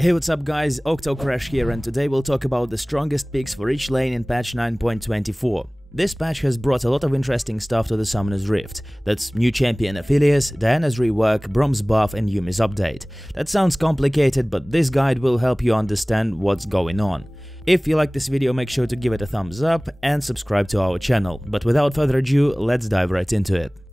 Hey what's up guys, Octokrash here and today we'll talk about the strongest picks for each lane in patch 9.24. This patch has brought a lot of interesting stuff to the Summoner's Rift. That's new champion Aphelios, Diana's rework, Braum's buff and Yuumi's update. That sounds complicated but this guide will help you understand what's going on. If you like this video make sure to give it a thumbs up and subscribe to our channel, but without further ado let's dive right into it.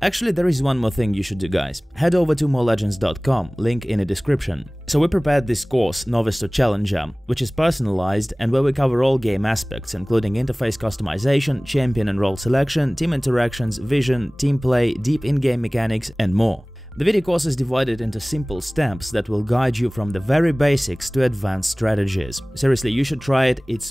Actually, there is one more thing you should do guys. Head over to morelegends.com, link in the description. So we prepared this course, Novice to Challenger, which is personalized and where we cover all game aspects, including interface customization, champion and role selection, team interactions, vision, team play, deep in-game mechanics, and more. The video course is divided into simple steps that will guide you from the very basics to advanced strategies. Seriously, you should try it, it's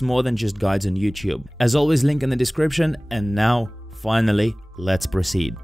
more than just guides on YouTube. As always, link in the description, and now, finally, let's proceed.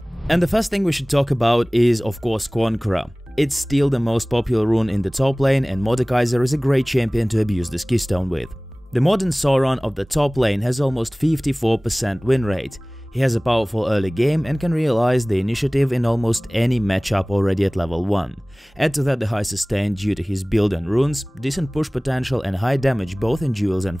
And the first thing we should talk about is of course Conqueror. It's still the most popular rune in the top lane and Mordekaiser is a great champion to abuse this keystone with. The modern Sauron of the top lane has almost 54% win rate, he has a powerful early game and can realize the initiative in almost any matchup already at level 1. Add to that the high sustain due to his build and runes, decent push potential and high damage both in duels and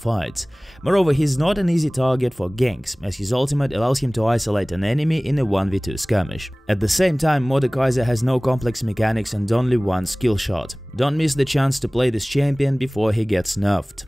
fights. Moreover, he's not an easy target for ganks, as his ultimate allows him to isolate an enemy in a 1v2 skirmish. At the same time, Mordekaiser has no complex mechanics and only one skill shot. Don't miss the chance to play this champion before he gets nerfed.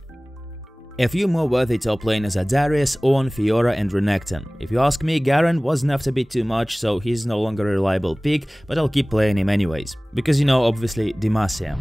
A few more worthy top laners are Darius, Ornn, Fiora and Renekton. If you ask me, Garen was nerfed a bit too much, so he's no longer a reliable pick, but I'll keep playing him anyways. Because you know, obviously, Demacia.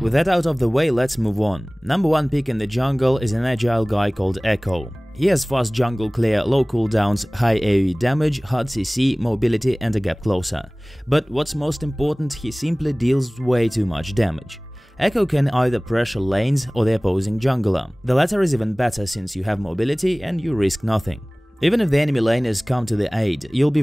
With that out of the way, let's move on. Number 1 pick in the jungle is an agile guy called Ekko. He has fast jungle clear, low cooldowns, high AoE damage, hard CC, mobility and a gap closer. But what's most important, he simply deals way too much damage. Ekko can either pressure lanes or the opposing jungler. The latter is even better since you have mobility and you risk nothing. Even if the enemy laners come to the aid, you'll be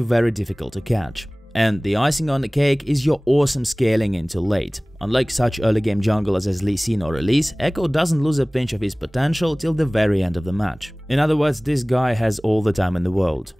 very difficult to catch. And the icing on the cake is your awesome scaling into late. Unlike such early game junglers as Lee Sin or Elise, Ekko doesn't lose a pinch of his potential till the very end of the match. In other words, this guy has all the time in the world.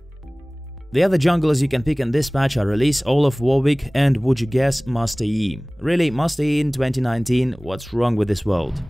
The other junglers you can pick in this patch are Elise, Olaf Warwick and would you guess Master Yi. Really, Master Yi in 2019, what's wrong with this world?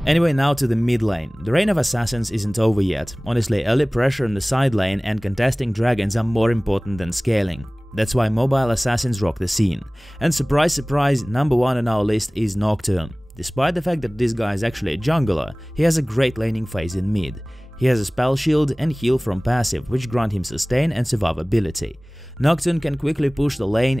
Anyway, now to the mid lane. The reign of assassins isn't over yet. Honestly, early pressure in the side lane and contesting dragons are more important than scaling. That's why mobile assassins rock the scene. And surprise surprise, number one on our list is Nocturne. Despite the fact that this guy is actually a jungler, he has a great laning phase in mid. He has a spell shield and heal from passive, which grant him sustain and survivability. Nocturne can quickly push the lane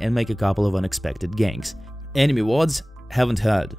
and make a couple of unexpected ganks. Enemy wards? Haven't heard.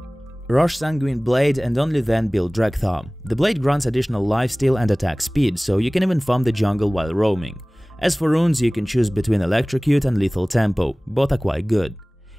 Rush Sanguine Blade and only then build Draktharr. The blade grants additional lifesteal and attack speed, so you can even farm the jungle while roaming. As for runes, you can choose between Electrocute and Lethal Tempo, both are quite good.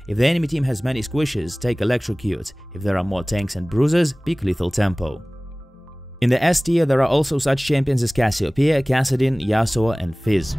If the enemy team has many squishes, take Electrocute, if there are more tanks and bruisers, pick Lethal Tempo. In the S tier, there are also such champions as Cassiopeia, Kassadin, Yasuo and Fizz.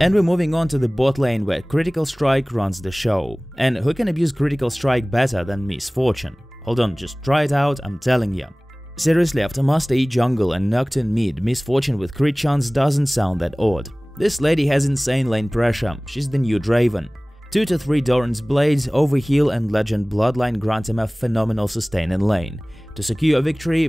And we're moving on to the bot lane where Critical Strike runs the show. And who can abuse Critical Strike better than Miss Fortune? Hold on, just try it out, I'm telling you. Seriously, after Master Yi jungle and Nocturne mid, Miss Fortune with crit chance doesn't sound that odd. This lady has insane lane pressure, she's the new Draven. 2 to 3 Doran's Blades, Overheal and Legend Bloodline grant him a phenomenal sustain in lane. To secure a victory,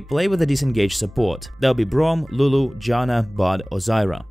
play with a disengaged support. There'll be Braum, Lulu, Janna, Bard or Zyra.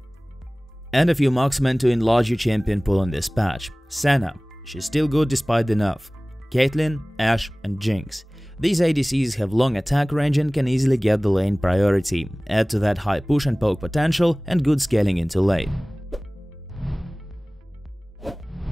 And a few marksmen to enlarge your champion pool in this patch. Senna, she's still good despite the nerf. Caitlyn, Ashe and Jinx. These ADCs have long attack range and can easily get the lane priority. Add to that high push and poke potential and good scaling into lane.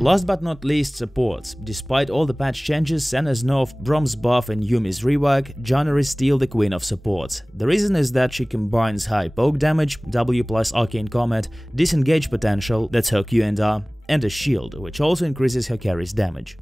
Last but not least, supports. Despite all the patch changes, Senna's nerf, Braum's buff and Yuumi's rework, Janna is still the queen of supports. The reason is that she combines high poke damage, W plus arcane comet, disengage potential, that's her Q and R, and a shield, which also increases her carry's damage.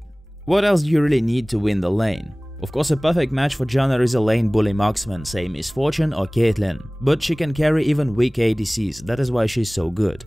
What else do you really need to win the lane? Of course, a perfect match for Janna is a lane bully marksman, say Miss Fortune or Caitlyn, but she can carry even weak ADCs, that is why she's so good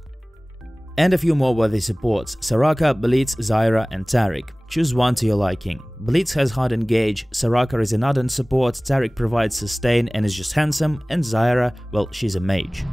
and a few more worthy supports, Soraka, Blitz, Zyra and Taric. Choose one to your liking. Blitz has hard engage, Soraka is an ardent support, Taric provides sustain and is just handsome, and Zyra, well, she's a mage.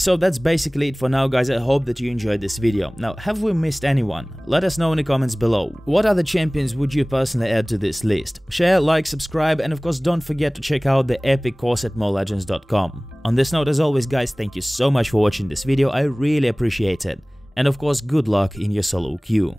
So that's basically it for now guys, I hope that you enjoyed this video. Now, have we missed anyone? Let us know in the comments below. What other champions would you personally add to this list? Share, like, subscribe, and of course don't forget to check out the epic course at morelegends.com. On this note, as always guys, thank you so much for watching this video, I really appreciate it. And of course, good luck in your solo queue.